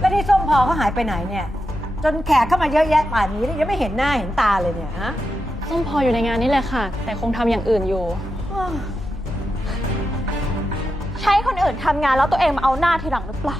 แล้วนี่ส้มพอเขาหายไปไหนเนี่ย จนแขกเข้ามาเยอะแยะป่านนี้แล้วยังไม่เห็นหน้าเห็นตาเลยเนี่ยฮะส้มพออยู่ในงานนี้แหละค่ะ แต่คงทำอย่างอื่นอยู่ อ้าวใช้คนอื่นทำงานแล้วตัวเองมาเอาหน้าทีหลังหรือเปล่า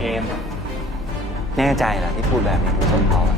เอมแน่ใจเหรอที่พูดแบบนี้คุณส้มพออะ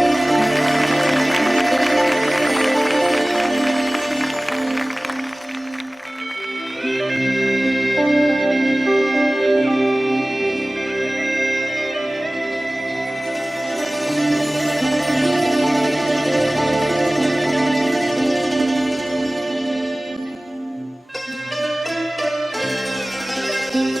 ไม่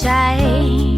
ใจ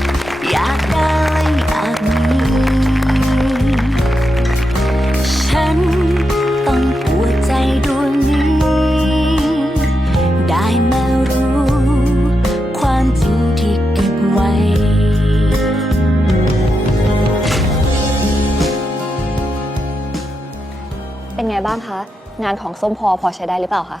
ไงบ้างคะ งานของส้มพอพอใช้ได้หรือเปล่าคะ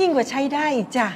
ยิ่งกว่าใช้ได้อีกจ้ะ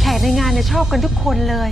แขกในงานเนี่ยชอบกันทุกคนเลย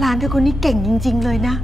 หลานเธอคนนี้เก่งจริง ๆ เลยนะ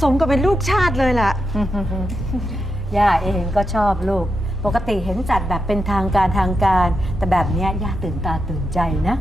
สมกับเป็นลูกชาติเลยล่ะ ย่าเองก็ชอบลูก ปกติเห็นจัดแบบเป็นทางการทางการ แต่แบบเนี้ยย่าตื่นตาตื่นใจนะ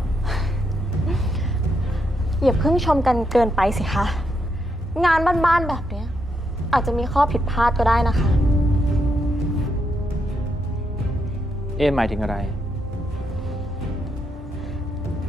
อย่าเพิ่งชมกันเกินไปสิคะ งานบ้านๆแบบเนี้ยอาจจะมีข้อผิดพลาดก็ได้นะคะ เอมหมายถึงอะไร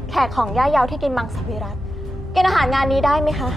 แขกของย่ายาวที่กินมังสวิรัตกินอาหารงานนี้ได้ไหมคะ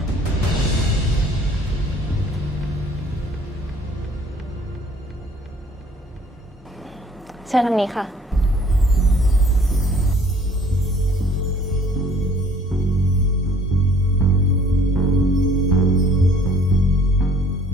เชิญทางนี้ค่ะ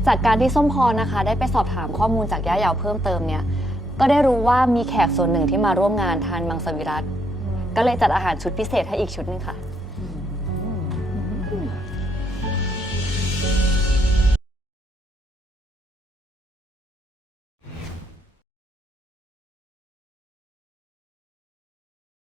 จากการที่ส้มพรนะคะ ได้ไปสอบถามข้อมูลจากย่าเยาวเพิ่มเติมเนี่ย ก็ได้รู้ว่ามีแขกส่วนหนึ่งที่มาร่วมงานทานมังสวิรัตก็เลยจัดอาหารชุดพิเศษให้อีกชุดหนึงค่ะ